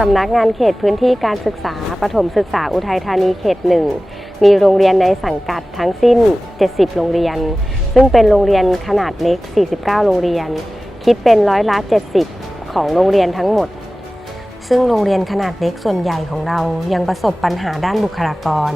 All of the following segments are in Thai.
สำนักงานเขตพื้นที่การศึกษาประถมศึกษาอุทัยธานีเขตหนึ่งมีโรงเรียนในสังกัดทั้งสิ้น 70 โรงเรียน ซึ่งเป็นโรงเรียนขนาดเล็ก 49 โรงเรียน คิดเป็นร้อยละ70 ของโรงเรียนทั้งหมด ซึ่งโรงเรียนขนาดเล็กส่วนใหญ่ของเรายังประสบปัญหาด้านบุคลากร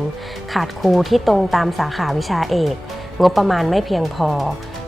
ขาดครูที่ตรงตามสาขาวิชาเอก งบประมาณไม่เพียงพอ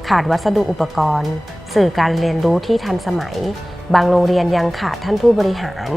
ขาดวัสดุอุปกรณ์ สื่อการเรียนรู้ที่ทันสมัย บางโรงเรียนยังขาดท่านผู้บริหาร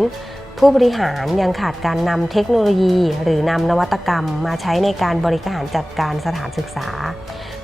ผู้บริหารยังขาดการนำเทคโนโลยี หรือนำนวัตกรรม มาใช้ในการบริการจัดการสถานศึกษา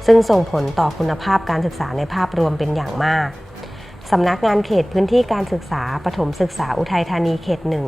ซึ่งส่งผลต่อคุณภาพการศึกษาในภาพรวมเป็นอย่างมาก สำนักงานเขตพื้นที่การศึกษาปฐมศึกษาอุทัยธานีเขตหนึ่ง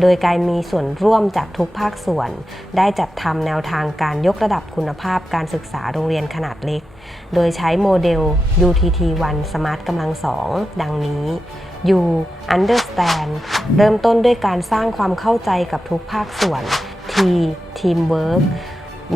โดยการมีส่วนร่วมจากทุกภาคส่วน ได้จัดทำแนวทางการยกระดับคุณภาพการศึกษาโรงเรียนขนาดเล็ก โดยใช้โมเดล UTT1 Smart กำลังสองดังนี้ U Understand เริ่มต้นด้วยการสร้างความเข้าใจกับทุกภาคส่วน T Teamwork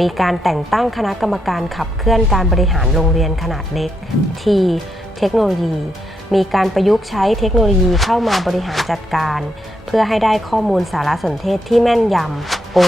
มีการแต่งตั้งคณะกรรมการขับเคลื่อนการบริหารโรงเรียนขนาดเล็ก T เทคโนโลยี มีการประยุกต์ใช้เทคโนโลยีเข้ามาบริหารจัดการ เพื่อให้ได้ข้อมูลสารสนเทศที่แม่นยำ O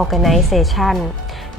Organization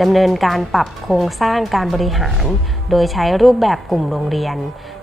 ดำเนินการปรับโครงสร้างการบริหาร โดยใช้รูปแบบกลุ่มโรงเรียน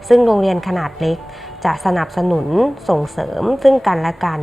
ซึ่งโรงเรียนขนาดเล็ก จะสนับสนุนส่งเสริมซึ่งกันและกัน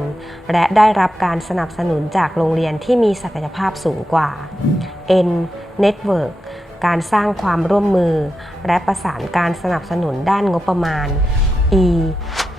และได้รับการสนับสนุนจากโรงเรียนที่มีศักยภาพสูงกว่า N Network การสร้างความร่วมมือ และประสานการสนับสนุนด้านงบประมาณ E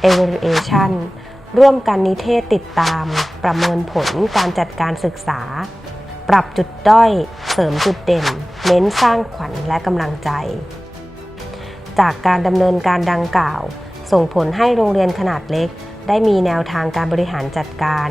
Evaluation ร่วมกันนิเทศติดตาม ประเมินผลการจัดการศึกษา ปรับจุดด้อย เสริมจุดเด่น เน้นสร้างขวัญและกำลังใจ จากการดำเนินการดังกล่าว ส่งผลให้โรงเรียนขนาดเล็ก ได้มีแนวทางการบริหารจัดการ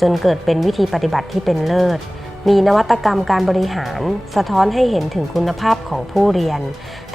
จนเกิดเป็นวิธีปฏิบัติที่เป็นเลิศ มีนวัตกรรมการบริหาร สะท้อนให้เห็นถึงคุณภาพของผู้เรียน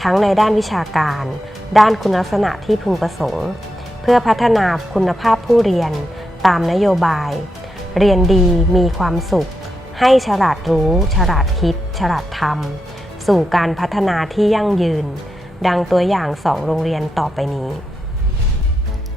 ทั้งในด้านวิชาการ ด้านคุณลักษณะที่พึงประสงค์ เพื่อพัฒนาคุณภาพผู้เรียน ตามนโยบาย เรียนดีมีความสุข ให้ฉลาดรู้ ฉลาดคิด ฉลาดทำสู่การพัฒนาที่ยั่งยืน ดังตัวอย่างสองโรงเรียนต่อไปนี้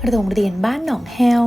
โรงเรียนบ้านหนองแห้ว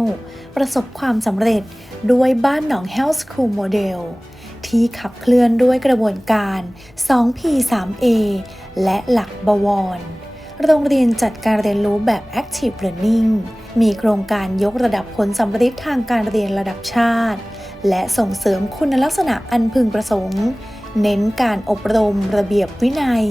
ประสบความสำเร็จด้วยบ้านหนองแห้วสคูลโมเดล ที่ขับเคลื่อนด้วยกระบวนการ 2P 3A และหลักบวร โรงเรียนจัดการเรียนรู้แบบ Active Learning มีโครงการยกระดับผลสำเร็จทางการเรียนระดับชาติ และส่งเสริมคุณลักษณะอันพึงประสงค์ เน้นการอบรมระเบียบวินัย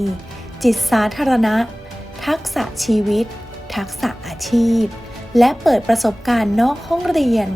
จิตสาธารณะ ทักษะชีวิต ทักษะอาชีพ และเปิดประสบการณ์นอกห้องเรียน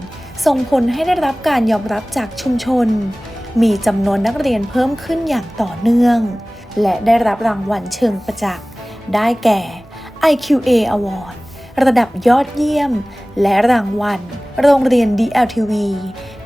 ส่งผลให้ได้รับการยอมรับจากชุมชน มีจำนวนนักเรียนเพิ่มขึ้นอย่างต่อเนื่อง และได้รับรางวัลเชิงประจักษ์ ได้แก่ IQA Award ระดับยอดเยี่ยม และรางวัล โรงเรียน DLTV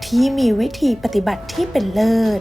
ที่มีวิธีปฏิบัติที่เป็นเลิศ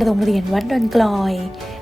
โรงเรียนวัดดอนกลอย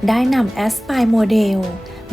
ได้นำแอสไ r e โมเดล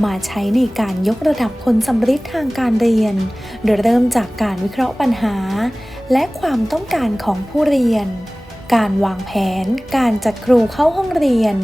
มาใช้ในการยกระดับผลสำเร็จทางการเรียน โดยเริ่มจากการวิเคราะห์ปัญหา และความต้องการของผู้เรียน การวางแผน การจัดครูเข้าห้องเรียน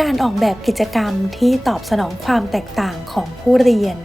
การออกแบบกิจกรรมที่ตอบสนองความแตกต่างของผู้เรียน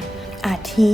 อาทิ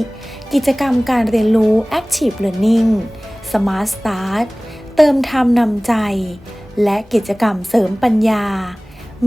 กิจกรรมการเรียนรู้ Active Learning Smart Start เติมธรรมนำใจ และกิจกรรมเสริมปัญญา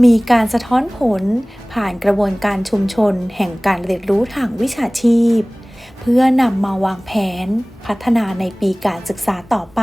มีการสะท้อนผลผ่านกระบวนการชุมชนแห่งการเรียนรู้ทางวิชาชีพ เพื่อนำมาวางแผน พัฒนาในปีการศึกษาต่อไป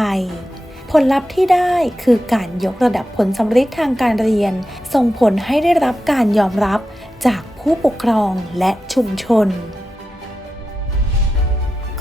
ผลลัพธ์ที่ได้คือการยกระดับผลสำเร็จทางการเรียน ส่งผลให้ได้รับการยอมรับจากผู้ปกครองและชุมชน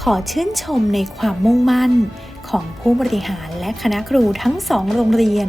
ขอชื่นชมในความมุ่งมั่นของผู้บริหารและคณะครูทั้งสองโรงเรียน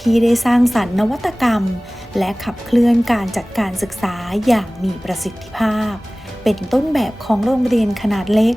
ที่ได้สร้างสรรค์นวัตกรรม และขับเคลื่อนการจัดการศึกษาอย่างมีประสิทธิภาพ เป็นต้นแบบของโรงเรียนขนาดเล็ก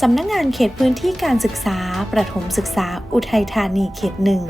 สำนักงงานเขตพื้นที่การศึกษา ประถมศึกษาอุทัยธานีเขตหนึ่ง